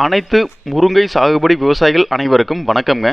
அனைத்து முருங்கை சாகுபடி விவசாயிகள் அனைவருக்கும் வணக்கம்ங்க.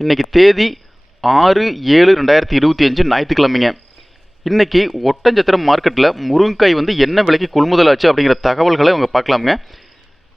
இன்றைக்கி தேதி ஆறு ஏழு ரெண்டாயிரத்தி இருபத்தி அஞ்சு ஞாயிற்றுக்கிழமைங்க. இன்றைக்கி ஒட்டஞ்சத்திரம் மார்க்கெட்டில் முருங்கைக்காய் வந்து என்ன விலைக்கு கொள்முதல் ஆச்சு அப்படிங்கிற தகவல்களை அவங்க பார்க்கலாமுங்க.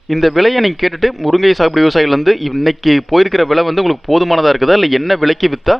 இந்த விலையை நீங்கள் கேட்டுட்டு முருங்கை சாகுபடி விவசாயிகள் வந்து இன்றைக்கி போயிருக்கிற விலை வந்து உங்களுக்கு போதுமானதாக இருக்குதா? இல்லை என்ன விலைக்கு விற்றா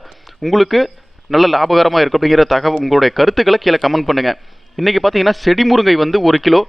உங்களுக்கு நல்ல லாபகரமாக இருக்கும் அப்படிங்கிற தகவல் உங்களுடைய கருத்துக்களை கீழே கமெண்ட் பண்ணுங்கள் இன்றைக்கி பார்த்தீங்கன்னா செடி முருங்கை வந்து ஒரு கிலோ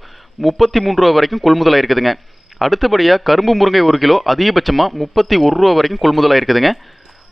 முப்பத்தி மூன்று ரூபா வரைக்கும் கொள்முதலாக இருக்குதுங்க அடுத்தபடியாக கரும்பு முருங்கை ஒரு கிலோ அதிகபட்சமாக முப்பத்தி ஒரு ரூபா வரைக்கும் கொள்முதலாக இருக்குதுங்க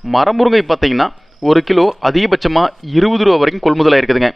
மரமுருங்கை பார்த்தீங்கன்னா ஒரு கிலோ அதிகபட்சமாக இருபது ரூபா வரைக்கும் கொள்முதலாக இருக்குதுங்க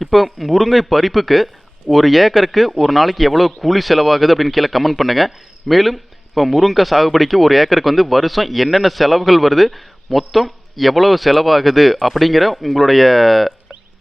இப்போ முருங்கை பறிப்புக்கு ஒரு ஏக்கருக்கு ஒரு நாளைக்கு எவ்வளோ கூலி செலவாகுது அப்படின்னு கீழே கமெண்ட் பண்ணுங்கள் மேலும் இப்போ முருங்கை சாகுபடிக்கு ஒரு ஏக்கருக்கு வந்து வருஷம் என்னென்ன செலவுகள் வருது மொத்தம் எவ்வளோ செலவாகுது அப்படிங்கிற உங்களுடைய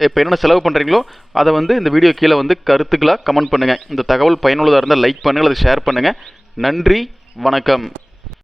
இப்போ என்னென்ன செலவு பண்ணுறீங்களோ அதை வந்து இந்த வீடியோ கீழே வந்து கருத்துக்களாக கமெண்ட் பண்ணுங்கள் இந்த தகவல் பயனுள்ளதாக இருந்தால் லைக் பண்ணுங்கள் அதை ஷேர் பண்ணுங்கள் நன்றி வணக்கம்.